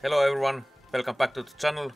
Hello everyone, welcome back to the channel.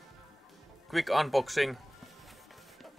Quick unboxing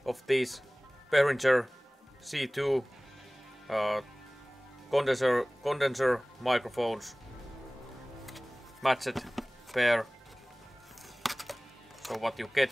of these Behringer C2 uh, condenser, condenser microphones. Matched pair. So what you get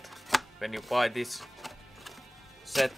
when you buy this set.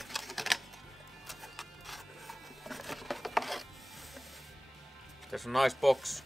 There's a nice box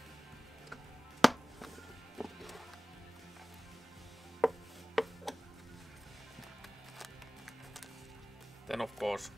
Then of course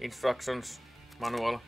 instructions manual.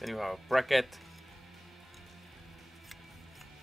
Then you have a bracket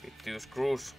with two screws.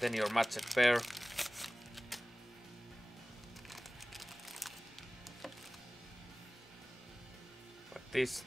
Then your matched pair this.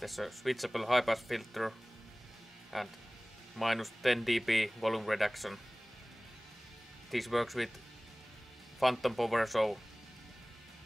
There's a uh, switchable high pass filter and minus 10 dB volume reduction. This works with phantom power so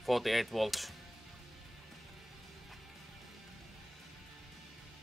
48 volts.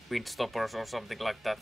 Wind stoppers or something like that.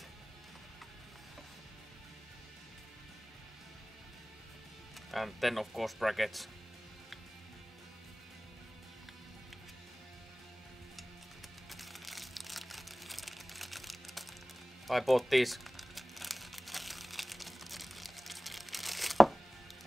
And then of course brackets. I bought these.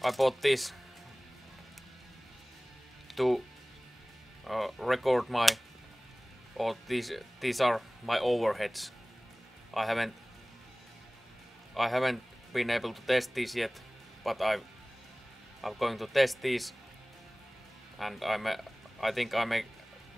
I bought this to uh, record my or these these are my overheads. I haven't I haven't been able to test these yet, but I I'm going to test these and I may, I think I make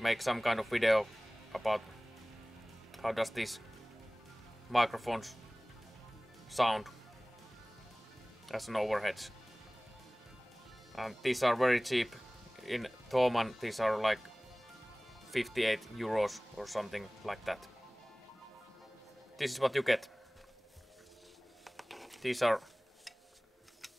make some kind of video about how does this microphones sound as an overhead. And these are very cheap. In Thomann these are like 58 euros or something like that. This is what you get. These are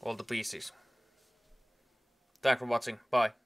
all the pieces. Thanks for watching. Bye.